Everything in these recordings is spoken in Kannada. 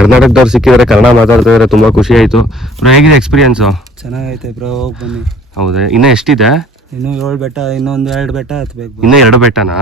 ಕರ್ನಾಟಕದವ್ರು ಸಿಕ್ಕಿದ್ರೆ ಕನ್ನಡ ಮಾತಾಡ್ತಾ ಇದ್ರೆ ತುಂಬಾ ಖುಷಿ ಆಯ್ತು. ಬ್ರೋ ಹೇಗಿದೆ ಎಕ್ಸ್ಪೀರಿಯನ್ಸ್ ಚೆನ್ನಾಗೈತೆ ಬ್ರೋ ಹೋಗಿ ಬನ್ನಿ. ಹೌದಾ? ಇನ್ನ ಎಷ್ಟಿದೆ? ಇನ್ನು ಏಳು ಬೆಟ್ಟ ಇನ್ನೊಂದು ಎರಡು ಬೆಟ್ಟ ಹತ್ಬೇಕು. ಇನ್ನ ಎರಡು ಬೆಟ್ಟನಾ?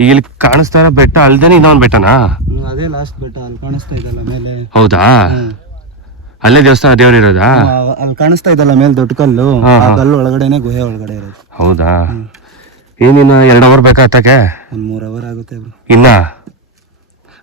ಈಗ ಇಲ್ಲಿ ಕಾಣಿಸ್ತಾ ಇರೋ ಬೆಟ್ಟ ಅಲ್ದೇನೆ ಇನ್ನೊಂದ್ ಬೆಟ್ಟನಾ? ಅದೇ ಲಾಸ್ಟ್ ಬೆಟ್ಟ ಅಲ್ಲಿ ಕಾಣಿಸ್ತಾ ಇದಲ್ಲ ಮೇಲೆ. ಹೌದಾ? ಅಲ್ಲೇ ದೇವಸ್ಥಾನ ದೇವ್ರು ಇರೋದಾ? ಅಲ್ಲಿ ಕಾಣಿಸ್ತಾ ಇದಲ್ಲ ಮೇಲೆ ದೊಡ್ಡ ಕಲ್ಲು ಆ ಕಲ್ಲು ಒಳಗಡೆನೆ ಗುಹೆ ಒಳಗಡೆ ಇರೋದು. ಹೌದಾ? ಏನಿನ್ನ ಎರಡು ಅವರ್ ಬೇಕಾತಕ್ಕೆ ಹತ್ತಕ್ಕೆ? ಒಂದ್ ಮೂರ್ ಅವರ್ ಆಗುತ್ತೆ ಇನ್ನ?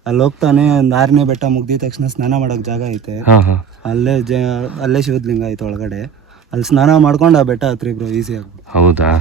ಅಲ್ಲಿ ಹೋಗ್ತಾನೆ ಒಂದ್ ಆರನೇ ಬೆಟ್ಟ ಮುಗ್ದಿದ ತಕ್ಷಣ ಸ್ನಾನ ಮಾಡಕ್ ಜಾಗ ಐತೆ. ಹಾ ಹಾ. ಅಲ್ಲೇ ಜ ಅಲ್ಲೇ ಶಿವದ್ಲಿಂಗ ಐತೆ ಒಳಗಡೆ. ಅಲ್ಲಿ ಸ್ನಾನ ಮಾಡ್ಕೊಂಡು ಆ ಬೆಟ್ಟ ಹತ್ರಿ ಬ್ರೋ ಈಸಿ ಆಗ್ಬೋದು ಹೌದಾ?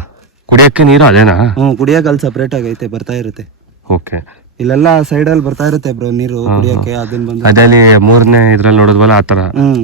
ಕುಡಿಯಕ್ಕೆ ನೀರು ಅದೇನಾ ಹ್ಞೂ ಕುಡಿಯಕ್ಕೆ ಅಲ್ಲಿ ಸಪ್ರೇಟ್ ಆಗೈತೆ ಬರ್ತಾ ಇರುತ್ತೆ. ಓಕೆ. ಇಲ್ಲೆಲ್ಲ ಅಲ್ಲಿ ಬರ್ತಾ ಇರುತ್ತೆ ಬ್ರೋ ನೀರು ಕುಡಿಯಕ್ಕೆ ಅದನ್ನ ಬಂದು. ಅದಲ್ಲಿ ಮೂರನೇ ಇದ್ರಲ್ಲಿ ನೋಡಿದ್ವಲ್ಲ ಆ ಥರ. ಹ್ಮ್.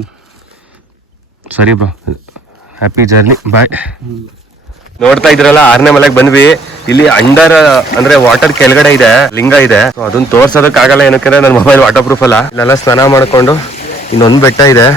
ಸರಿ ಬ್ರೋ. ಹ್ಯಾಪಿ ಜರ್ನಿ ಬಾಯ್ ನೋಡ್ತಾ ಇದ್ರಲ್ಲ, ಆರನೇ ಮಲೆಗೆ ಬಂದ್ವಿ. ಇಲ್ಲಿ ಅಂಡರ್, ಅಂದ್ರೆ ವಾಟರ್ ಕೆಳಗಡೆ ಇದೆ, ಲಿಂಗ ಇದೆ. ಅದನ್ನ ತೋರ್ಸೋದಕ್ ಆಗಲ್ಲ ಏನಕ್ಕೆ ನನ್ನ ಮೊಬೈಲ್ ವಾಟರ್ ಪ್ರೂಫ್ ಅಲ್ಲ. ಇಲ್ಲೆಲ್ಲ ಸ್ನಾನ ಮಾಡ್ಕೊಂಡು ಇನ್ನೊಂದು ಬೆಟ್ಟ ಇದೆ.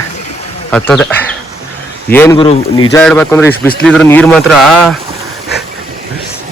ಹತ್ತದೆ. ಏನ್ ಗುರು, ನಿಜ ಹೇಳ್ಬೇಕು ಅಂದ್ರೆ ಇಷ್ಟು ಬಿಸಿಲಿದ್ರು ನೀರು ಮಾತ್ರ.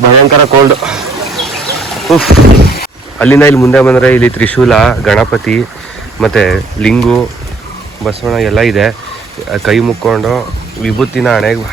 ಭಯಂಕರ ಕೋಲ್ಡ್ ಅಲ್ಲಿಂದ ಇಲ್ಲಿ ಮುಂದೆ ಬಂದ್ರೆ ಇಲ್ಲಿ ತ್ರಿಶೂಲ, ಗಣಪತಿ, ಮತ್ತೆ ಲಿಂಗು, ಬಸವಣ್ಣ ಎಲ್ಲ ಇದೆ. ಕೈ ಮುಕ್ಕೊಂಡು ವಿಭೂತಿನ ಹಣೆಗೆ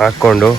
ಹಾಕ್ಕೊಂಡು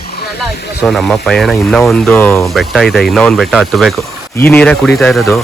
ಸೊ ನಮ್ಮ ಪಯಣ ಇನ್ನೂ ಒಂದು ಬೆಟ್ಟ ಇದೆ, ಇನ್ನೂ ಒಂದು ಬೆಟ್ಟ ಹತ್ತಬೇಕು. ಈ ನೀರೇ ಕುಡಿತಾ ಇರೋದು.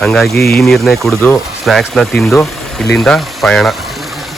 ಹಾಗಾಗಿ ಈ ನೀರನ್ನೇ ಕುಡಿದು ಸ್ನ್ಯಾಕ್ಸ್ನ ತಿಂದು ಇಲ್ಲಿಂದ ಪಯಣ.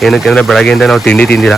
ಏನಕ್ಕೆ ಅಂದರೆ ಬೆಳಗ್ಗೆಯಿಂದ ನಾವು ತಿಂಡಿ ತಿಂದಿಲ್ಲ.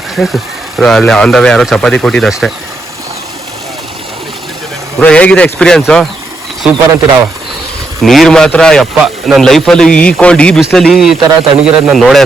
ಅಲ್ಲಿ ಆನ್ ದ ವೇ ಯಾರೋ ಚಪಾತಿ ಕೊಟ್ಟಿದ್ದು ಅಷ್ಟೇ ಬ್ರೋ ಹೇಗಿದೆ ಎಕ್ಸ್ಪೀರಿಯನ್ಸು ಸೂಪರ್ ಅಂತೀರಾವ ನೀರು ಮಾತ್ರ ಯಪ್ಪ. ನನ್ನ ಲೈಫಲ್ಲಿ ಈ ಕೋಲ್ಡ್ ಈ ಬಿಸಿಲಲ್ಲಿ ಈ ಥರ ತಣ್ಣಗಿರೋದು ನಾನು ನೋಡೇ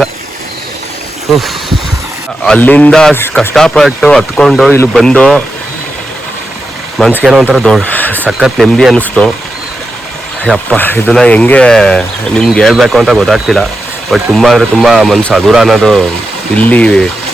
ಅಲ್ಲಿಂದ ಕಷ್ಟಪಟ್ಟು ಹತ್ಕೊಂಡು, ಇಲ್ಲಿ ಬಂದು ಮನ್ಸಿಗೇನೋ ಒಂಥರ ದೊಡ್ಡ ಸಖತ್ ನೆಮ್ಮದಿ ಅನ್ನಿಸ್ತು. ಅಪ್ಪ ಇದನ್ನು ಹೆಂಗೆ ನಿಮ್ಗೆ ಹೇಳ್ಬೇಕು ಅಂತ ಗೊತ್ತಾಗ್ತಿಲ್ಲ. ಬಟ್ ತುಂಬ ಅಂದರೆ ತುಂಬ ಮನಸ್ಸು ಹಗುರ ಅನ್ನೋದು ಇಲ್ಲಿ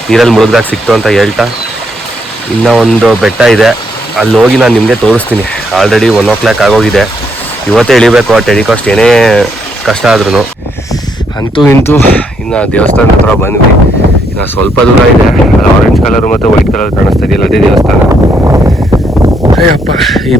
ನೀರಲ್ಲಿ ಮುಳುಗ್ದಾಗ ಸಿಕ್ತು ಅಂತ ಹೇಳ್ತಾ ಇನ್ನೂ ಒಂದು ಬೆಟ್ಟ ಇದೆ. ಅಲ್ಲಿ ಹೋಗಿ ನಾನು ನಿಮಗೆ ತೋರಿಸ್ತೀನಿ. ಆಲ್ರೆಡಿ ಒನ್ ಓ ಕ್ಲಾಕ್ ಆಗೋಗಿದೆ. ಇವತ್ತೇ ಇಳಿಬೇಕು, ಆ ಟೆಲಿಕಾಸ್ಟ್ ಏನೇ ಕಷ್ಟ ಆದ್ರೂ ಅಂತೂ ಇಂತೂ ಇನ್ನು ದೇವಸ್ಥಾನ ಹತ್ರ ಬಂದ್ವಿ. ಇನ್ನು ಸ್ವಲ್ಪ ದೂರ ಇದೆ. ಆರೆಂಜ್ ಕಲರ್ ಮತ್ತು ವೈಟ್ ಕಲರ್ ಕಾಣಿಸ್ತಾ ಇದೆಯಲ್ಲ, ಅದೇ ದೇವಸ್ಥಾನ. ಅಯ್ಯಪ್ಪ, ಈ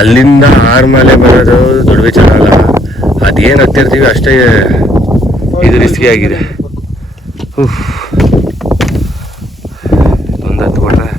ಅಲ್ಲಿಂದ ಆರು ಮಲೆ ಬರೋದು ದೊಡ್ಡ ವಿಚಾರ ಅಲ್ಲ. ಅದೇನು ಹತ್ತಿರ್ತೀವಿ ಅಷ್ಟೇ ಇದು ರಿಸ್ಕಿ ಆಗಿದೆ. ಒಂದು ಹತ್ಕೊಂಡ್ರೆ.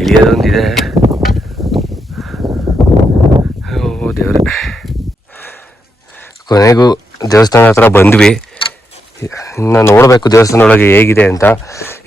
ಇಳಿಯೋದೊಂದಿದೆ ಓ ದೇವ್ರೆ. ಕೊನೆಗೂ ದೇವಸ್ಥಾನ ಹತ್ರ ಬಂದ್ವಿ. ಇನ್ನು ನೋಡಬೇಕು ದೇವಸ್ಥಾನದೊಳಗೆ ಹೇಗಿದೆ ಅಂತ.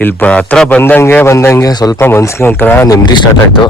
ಇಲ್ಲಿ ಬ ಹತ್ರ ಬಂದಂಗೆ ಬಂದಂಗೆ ಸ್ವಲ್ಪ ಮನ್ಸಿಗೆ ಒಂಥರ ನೆಮ್ಮದಿ ಸ್ಟಾರ್ಟ್ ಆಯಿತು.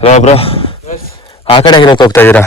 ಅಲ್ವಾ ಬ್ರೋ ಆ ಕಡೆ ಏನಕ್ಕೆ ಹೋಗ್ತಾ ಇದ್ದೀರಾ?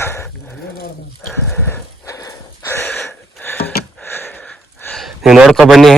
ನೀವು ನೋಡ್ಕೊ ಬನ್ನಿ.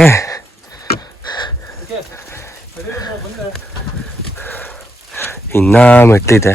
ಇನ್ನ ಮೆಟ್ಟಿದೆ.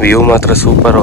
ವ್ಯೂ ಮಾತ್ರ ಸೂಪರು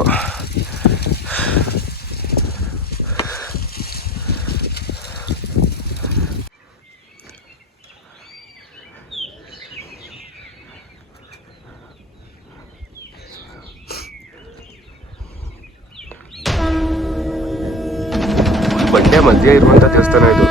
ಬಂಡೆ ಮಧ್ಯೆ ಇರುವಂತ ದೇವಸ್ಥಾನ ಇದು.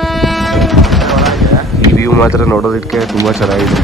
ಈ ವ್ಯೂ ಮಾತ್ರ ನೋಡೋದಕ್ಕೆ ತುಂಬಾ ಚೆನ್ನಾಗಿದೆ.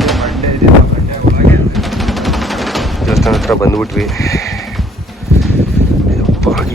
ದೇವಸ್ಥಾನ ಹತ್ರ ಬಂದ್ಬಿಟ್ವಿ.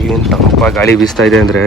ಏನ್ ತಂಪ ಗಾಳಿ ಬೀಸ್ತಾ ಇದೆ ಅಂದ್ರೆ.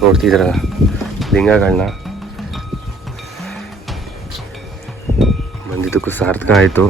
ನೋಡ್ತಿದ್ರ ಲಿಂಗಗಳನ್ನ. ಬಂದಿದ್ದಕ್ಕೂ ಸಾರ್ಥಕ ಆಯ್ತು.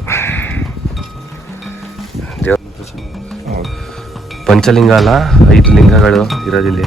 ಪಂಚಲಿಂಗ ಅಲ್ಲ ಐದು ಲಿಂಗಗಳು ಇರೋದಿಲ್ಲಿ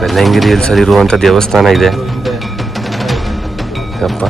ಬೆಲ್ಲಂಗಿರಿ ಹಿಲ್ಸಲ್ಲಿ ಇರುವಂತ ದೇವಸ್ಥಾನ ಇದೆ. ಯಪ್ಪ.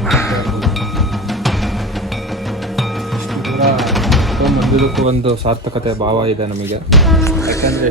ಒಂದು ಸಾರ್ಥಕತೆ ಭಾವ ಇದೆ ನಮಗೆ. ಯಾಕಂದರೆ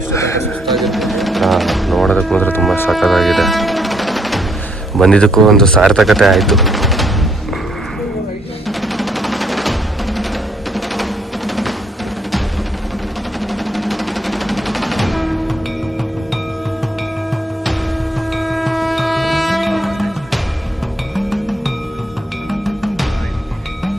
ಹಾ ನೋಡೋದಕ್ಕೆ ಮಾತ್ರ ತುಂಬ ಸಖತ್ತಾಗಿದೆ ಬಂದಿದ್ದಕ್ಕೂ ಒಂದು ಸಾರ್ಥಕತೆ ಆಯಿತು.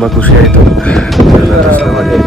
ತುಂಬ ಖುಷಿ ಆಯಿತು. ದರ್ಶನ ಮಾಡಿ.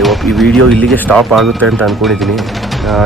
ಇವಾಗ ಈ ವಿಡಿಯೋ ಇಲ್ಲಿಗೆ ಸ್ಟಾಪ್ ಆಗುತ್ತೆ ಅಂತ ಅಂದ್ಕೊಂಡಿದ್ದೀನಿ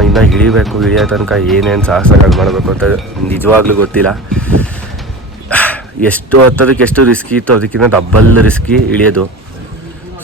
ಇನ್ನು ಇಳಿಬೇಕು ಇಳಿಯೋ ತನಕ ಏನೇನು ಸಾಹಸಗಳು ಮಾಡಬೇಕು ಅಂತ ನಿಜವಾಗ್ಲೂ ಗೊತ್ತಿಲ್ಲ. ಎಷ್ಟು ಹತ್ತೋದಕ್ಕೆ ಎಷ್ಟು ರಿಸ್ಕಿ ಇತ್ತು ಅದಕ್ಕಿಂತ ಡಬ್ಬಲ್ ರಿಸ್ಕಿ ಇಳಿಯೋದು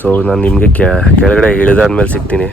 ಸೊ ನಾನು ನಿಮಗೆ ಕೆಳಗಡೆ ಇಳಿದಾದ್ಮೇಲೆ ಸಿಗ್ತೀನಿ.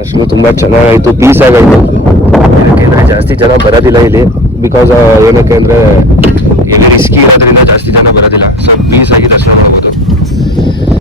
ದರ್ಶನ ತುಂಬ ಚೆನ್ನಾಗಾಯಿತು. ಪೀಸ್ ಆಗಾಯಿತು ಯಾಕೆಂದರೆ ಜಾಸ್ತಿ ಜನ ಬರೋದಿಲ್ಲ ಇಲ್ಲಿ? ಬಿಕಾಸ್ ಏನಕ್ಕೆ ಅಂದರೆ ಇಲ್ಲಿ ರಿಸ್ಕಿ ಇರೋದ್ರಿಂದ ಜಾಸ್ತಿ ಜನ ಬರೋದಿಲ್ಲ ಸೊ ಪೀಸ್ ಆಗಿ ದರ್ಶನ ಮಾಡ್ಬೋದು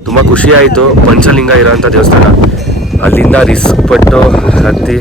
ತುಂಬ ಖುಷಿ ಆಯಿತು ಪಂಚಲಿಂಗ ಇರೋಂಥ ದೇವಸ್ಥಾನ. ಅಲ್ಲಿಂದ ರಿಸ್ಕ್ ಪಟ್ಟು ಹತ್ತಿ.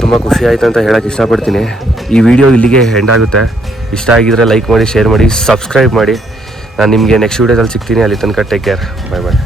ತುಂಬ ಖುಷಿ ಆಯಿತು ಅಂತ ಹೇಳೋಕ್ಕೆ ಇಷ್ಟಪಡ್ತೀನಿ. ಈ ವಿಡಿಯೋ ಇಲ್ಲಿಗೆ ಎಂಡ್ ಆಗುತ್ತೆ. ಇಷ್ಟ ಆಗಿದ್ರೆ ಲೈಕ್ ಮಾಡಿ ಶೇರ್ ಮಾಡಿ ಸಬ್ಸ್ಕ್ರೈಬ್ ಮಾಡಿ. ನಾನು ನಿಮಗೆ ನೆಕ್ಸ್ಟ್ ವೀಡಿಯೋದಲ್ಲಿ ಸಿಗ್ತೀನಿ. ಅಲ್ಲಿ ತನಕ ಟೇಕ್ ಕೇರ್ ಬಾಯ್ ಬಾಯ್